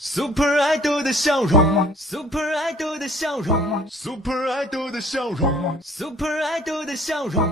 Super Idol 的笑容，Super Idol 的笑容，Super Idol 的笑容，Super Idol 的笑容。